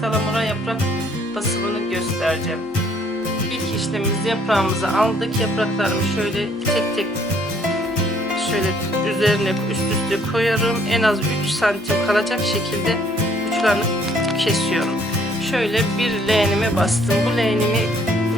salamura yaprak basımını göstereceğim. İlk işlemimiz yaprağımızı aldık. Yapraklarımı şöyle tek tek şöyle üzerine üst üste koyarım. En az 3 santim kalacak şekilde uçlarını kesiyorum. Şöyle bir leğenime bastım. Bu leğenimi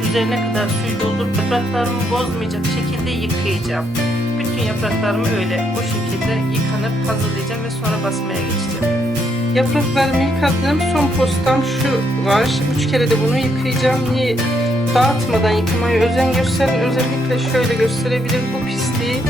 üzerine kadar suyu doldurup yapraklarımı bozmayacak şekilde yıkayacağım. Bütün yapraklarımı öyle bu şekilde yıkanıp hazırlayacağım ve sonra basmaya geçeceğim. Yapraklarımı yıkadım. Son postam şu var. Üç kere de bunu yıkayacağım. Niye? Dağıtmadan yıkamaya özen gösterin. Özellikle şöyle gösterebilirim. Bu pisliği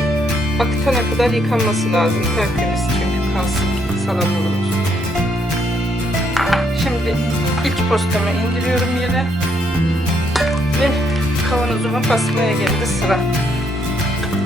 akıtana kadar yıkanması lazım. Tertemiz çünkü kalsın salamurumuz. Şimdi ilk postamı indiriyorum yere. Ve kavanozuma basmaya geldi sıra.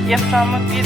Yaprağımı bir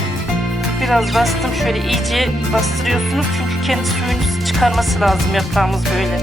biraz bastım. Şöyle iyice bastırıyorsunuz. Çünkü kendi suyunu çıkarması lazım yaprağımız böyle.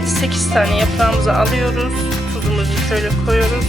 7-8 tane yaprağımızı alıyoruz. Tuzumuzu şöyle koyuyoruz.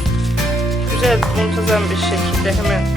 Güzel muntazam bir şekilde hemen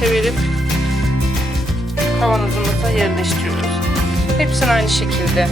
çevirip kavanozumuza yerleştiriyoruz. Hepsini aynı şekilde.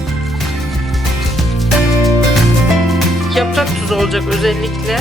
Yaprak tuzu olacak özellikle.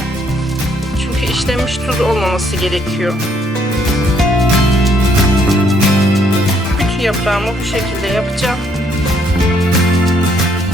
Çünkü işlenmiş tuz olmaması gerekiyor. Bütün yaprağımı bu şekilde yapacağım.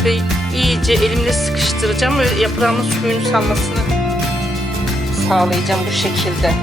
Ve iyice elimle sıkıştıracağım ve yaprağımın suyunu salmasını sağlayacağım bu şekilde.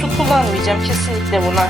Su kullanmayacağım kesinlikle buna.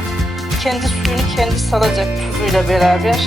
Kendi suyunu kendi salacak tuzuyla beraber.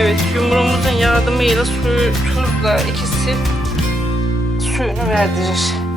Evet yumruğumuzun yardımıyla suyu tuzla ikisi suyunu verdirir.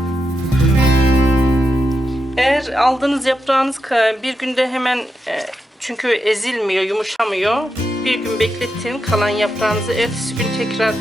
Eğer aldığınız yaprağınız bir günde hemen e, çünkü ezilmiyor, yumuşamıyor. Bir gün bekletin kalan yaprağınızı ertesi gün tekrar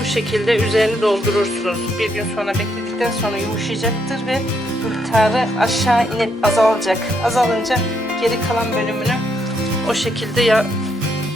bu şekilde üzerini doldurursunuz. Bir gün sonra bekledikten sonra yumuşayacaktır ve miktarı aşağı inip azalacak. Azalınca geri kalan bölümünü o şekilde ya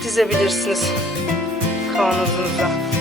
dizebilirsiniz kavanozunuza.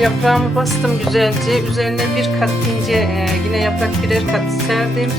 Yaprağımı bastım güzelce. Üzerine bir kat ince e, yine yaprak birer kat serdim.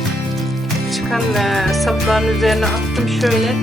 Çıkan e, sapların üzerine attım şöyle.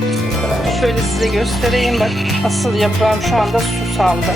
Şöyle size göstereyim bak. Asıl yaprağım şu anda su saldı.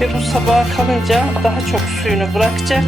Ve bu sabaha kalınca daha çok suyunu bırakacak.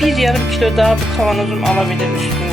Bir yarım kilo daha bu kavanozum alabilir üstüne.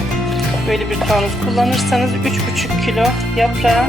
Böyle bir kavanoz kullanırsanız 3,5 kilo yaprağı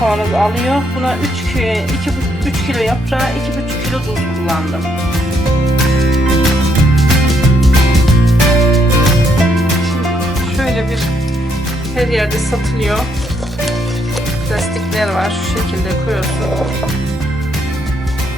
kavanoz alıyor. Buna 3 kilo, 2, 3 kilo yaprağı, 2,5 kilo tuz kullandım. Şöyle bir her yerde satılıyor. Plastikler var. Şu şekilde koyuyorsun.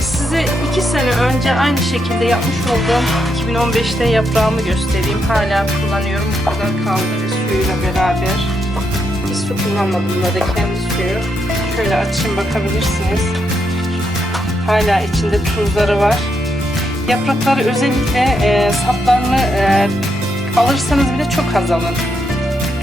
Size 2 sene önce aynı şekilde yapmış olduğum 2015'te yaprağımı göstereyim. Hala kullanıyorum. Bu kadar kaldı ve suyuyla beraber. Hiç su kullanmadım da kendi suyu. Şöyle açayım bakabilirsiniz. Hala içinde tuzları var. Yaprakları özellikle e, saplarını e, alırsanız bile çok az alın.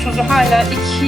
Tuzu hala 2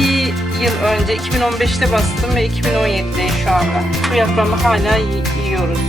yıl önce 2015'te bastım ve 2017'de şu anda. Bu yaprağımı hala yi- yiyoruz.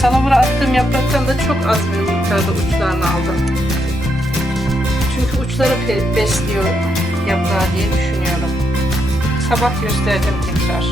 Salamura attığım yapraktan da çok az bir miktarda uçlarını aldım. Çünkü uçları besliyor yaprağı diye düşünüyorum. Sabah göstereceğim tekrar.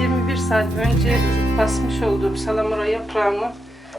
21 saat önce basmış olduğum salamura yaprağımı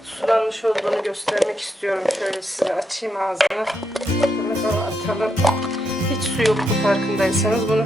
sulanmış olduğunu göstermek istiyorum. Şöyle size açayım ağzını. Bunu da atalım. Hiç su yoktu farkındaysanız. Bunu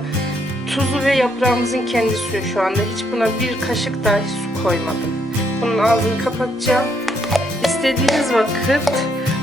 tuzu ve yaprağımızın kendi suyu şu anda. Hiç buna bir kaşık dahi su koymadım. Bunun ağzını kapatacağım. İstediğiniz vakit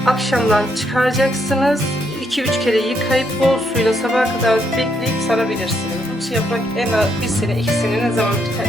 akşamdan çıkaracaksınız. 2-3 kere yıkayıp bol suyla sabaha kadar bekleyip sarabilirsiniz. Bu yaprak en az bir sene, iki sene ne zaman biter,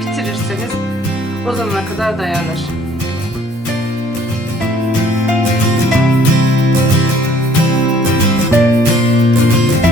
bitirirseniz o zamana kadar dayanır.